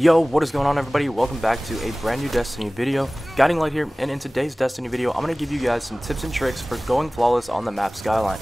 Yo, what is going on everybody? Welcome back to a brand new Destiny video. Guiding Light here, and in today's Destiny video, I'm going to give you guys some tips and tricks for going flawless on the map Skyline.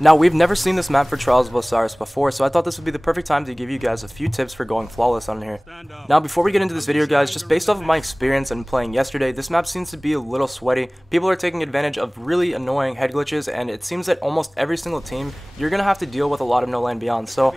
Now, we've never seen this map for Trials of Osiris before, so I thought this would be the perfect time to give you guys a few tips for going flawless on here. Now, before we get into this video, guys, just based off of my experience and playing yesterday, this map seems to be a little sweaty. People are taking advantage of really annoying head glitches, and it seems that almost every single team, you're going to have to deal with a lot of No Land Beyond. So,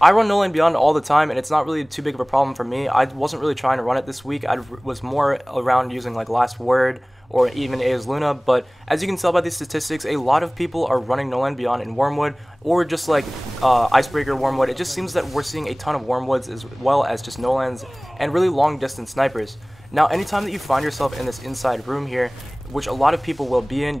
I run No Land Beyond all the time, and it's not really too big of a problem for me. I wasn't really trying to run it this week. I was more around using like Last Word or even Eyasluna, but as you can tell by these statistics, a lot of people are running No Land Beyond in Wormwood, or just like uh, Icebreaker Wormwood. It just seems that we're seeing a ton of Wormwoods as well as just No Lands and really long distance snipers. Now, anytime that you find yourself in this inside room here, which a lot of people will be in,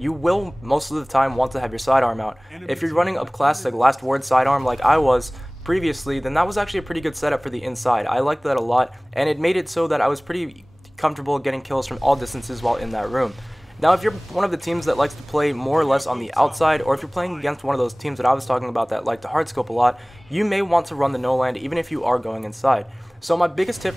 you will most of the time want to have your sidearm out. If you're running a classic Last Word sidearm like I was, previously, then that was actually a pretty good setup for the inside. I liked that a lot, and it made it so that I was pretty comfortable getting kills from all distances while in that room. Now, if you're one of the teams that likes to play more or less on the outside, or if you're playing against one of those teams that I was talking about that like to hardscope a lot, you may want to run the no land even if you are going inside. So my biggest tip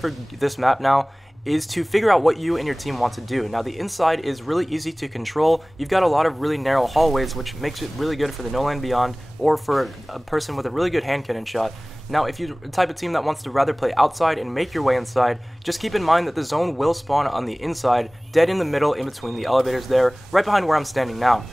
for this map now is to figure out what you and your team want to do. Now the inside is really easy to control. You've got a lot of really narrow hallways which makes it really good for the No Land Beyond or for a person with a really good hand cannon shot. Now if you're the type of team that wants to rather play outside and make your way inside, just keep in mind that the zone will spawn on the inside, dead in the middle in between the elevators there, right behind where I'm standing now.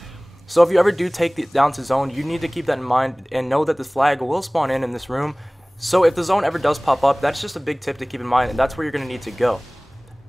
So if you ever do take it down to zone, you need to keep that in mind and know that the flag will spawn in in this room. So if the zone ever does pop up, that's just a big tip to keep in mind and that's where you're going to need to go.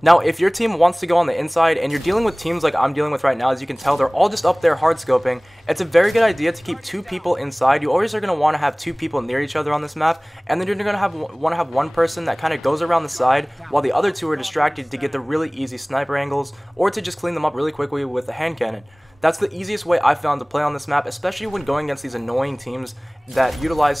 Now, if your team wants to go on the inside and you're dealing with teams like I'm dealing with right now, as you can tell, they're all just up there hard scoping. It's a very good idea to keep two people inside. You always are going to want to have two people near each other on this map, and then you're going to have want to have one person that kind of goes around the side while the other two are distracted to get the really easy sniper angles or to just clean them up really quickly with the hand cannon. That's the easiest way I found to play on this map, especially when going against these annoying teams that utilize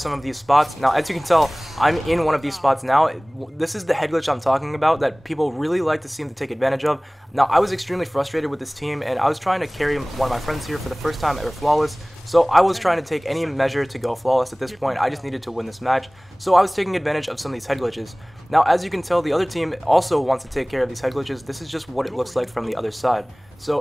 some of these spots. Now, as you can tell, I'm in one of these spots now. This is the head glitch I'm talking about that people really like to seem to take advantage of. Now, I was extremely frustrated with this team, and I was trying to carry one of my friends here for the first time ever flawless. So I was trying to take any measure to go flawless at this point. I just needed to win this match. So I was taking advantage of some of these head glitches. Now, as you can tell, the other team also wants to take care of these head glitches. This is just what it looks like from the other side. So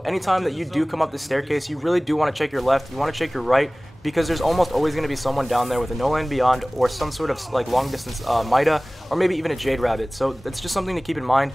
anytime that you do come up the staircase, you really do want to check your left, you want to check your right, because there's almost always going to be someone down there with a No Land Beyond or some sort of like long distance uh, Mida or maybe even a Jade Rabbit. So that's just something to keep in mind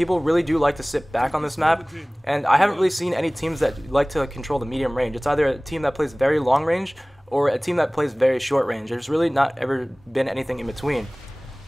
people really do like to sit back on this map, and I haven't really seen any teams that like to control the medium range. It's either a team that plays very long range or a team that plays very short range. There's really not ever been anything in between.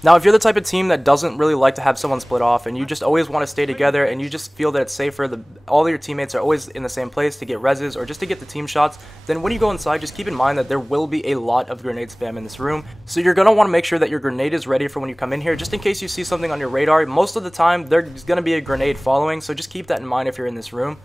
Now, if you're the type of team that doesn't really like to have someone split off and you just always want to stay together and you just feel that it's safer, the, all your teammates are always in the same place to get reses or just to get the team shots, then when you go inside, just keep in mind that there will be a lot of grenade spam in this room. So you're going to want to make sure that your grenade is ready for when you come in here, just in case you see something on your radar. Most of the time, there's going to be a grenade following, so just keep that in mind if you're in this room.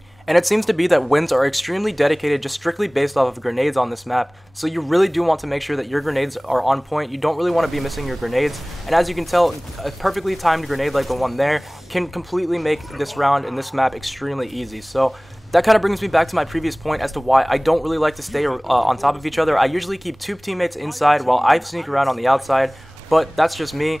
And it seems to be that wins are extremely dedicated just strictly based off of grenades on this map. So you really do want to make sure that your grenades are on point. You don't really want to be missing your grenades. And as you can tell, a perfectly timed grenade like the one there can completely make this round in this map extremely easy. So that kind of brings me back to my previous point as to why I don't really like to stay uh, on top of each other. I usually keep two teammates inside while I sneak around on the outside. But that's just me.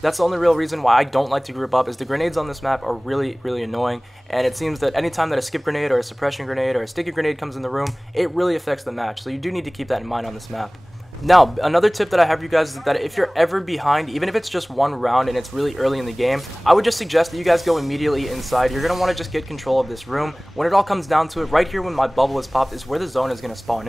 That's the only real reason why I don't like to group up is the grenades on this map are really, really annoying. And it seems that anytime that a skip grenade or a suppression grenade or a sticky grenade comes in the room, it really affects the match. So you do need to keep that in mind on this map. Now, another tip that I have for you guys is that if you're ever behind, even if it's just one round and it's really early in the game, I would just suggest that you guys go immediately inside. You're going to want to just get control of this room. When it all comes down to it, right here when my bubble is popped is where the zone is going to spawn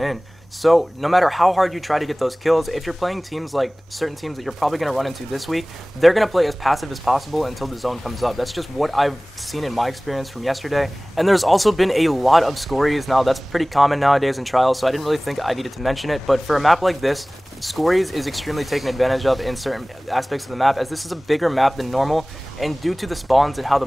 in. So no matter how hard you try to get those kills, if you're playing teams like certain teams that you're probably going to run into this week, they're going to play as passive as possible until the zone comes up. That's just what I've seen in my experience from yesterday. And there's also been a lot of scories now. That's pretty common nowadays in trials, so I didn't really think I needed to mention it. But for a map like this, Scories is extremely taken advantage of in certain aspects of the map as this is a bigger map than normal and due to the spawns and how the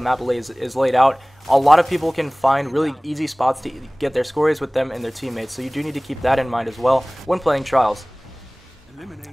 map lays is laid out a lot of people can find really easy spots to get their Scories with them and their teammates so you do need to keep that in mind as well when playing trials.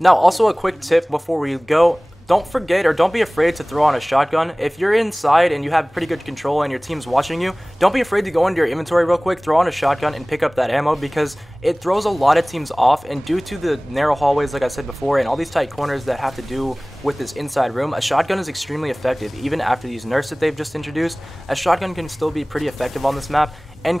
Now also a quick tip before we go don't forget or don't be afraid to throw on a shotgun. If you're inside and you have pretty good control and your team's watching you, don't be afraid to go into your inventory real quick, throw on a shotgun and pick up that ammo because it throws a lot of teams off and due to the narrow hallways like I said before and all these tight corners that have to do with this inside room, a shotgun is extremely effective even after these nerfs that they've just introduced. A shotgun can still be pretty effective on this map and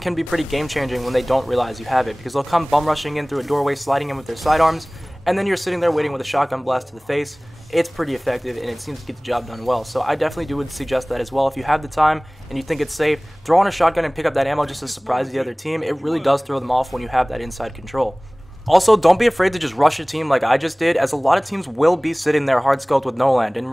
can be pretty game changing when they don't realize you have it because they'll come bum rushing in through a doorway, sliding in with their sidearms, and then you're sitting there waiting with a shotgun blast to the face. It's pretty effective and it seems to get the job done well. So I definitely do would suggest that as well. If you have the time and you think it's safe, throw on a shotgun and pick up that ammo just to surprise the other team. It really does throw them off when you have that inside control. Also, don't be afraid to just rush a team like I just did, as a lot of teams will be sitting there hard scoped with no land. And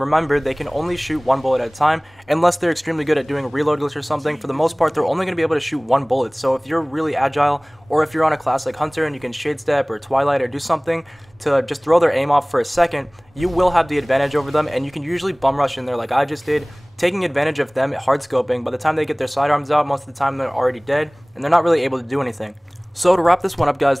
remember, they can only shoot one bullet at a time, unless they're extremely good at doing reload glitch or something. For the most part, they're only going to be able to shoot one bullet. So if you're really agile, or if you're on a class like Hunter and you can Shade Step or Twilight or do something to just throw their aim off for a second, you will have the advantage over them, and you can usually bum rush in there like I just did, taking advantage of them hard scoping. By the time they get their sidearms out, most of the time they're already dead, and they're not really able to do anything. So to wrap this one up guys,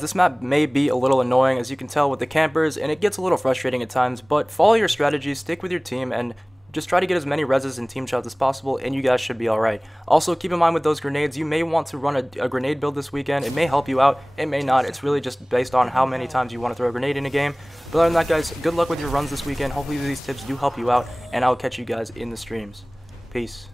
this map may be a little annoying as you can tell with the campers and it gets a little frustrating at times, but follow your strategy, stick with your team, and just try to get as many reses and team shots as possible and you guys should be alright. Also keep in mind with those grenades, you may want to run a, a, grenade build this weekend, it may help you out, it may not, it's really just based on how many times you want to throw a grenade in a game. But other than that guys, good luck with your runs this weekend, hopefully these tips do help you out, and I'll catch you guys in the streams. Peace.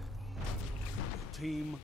Team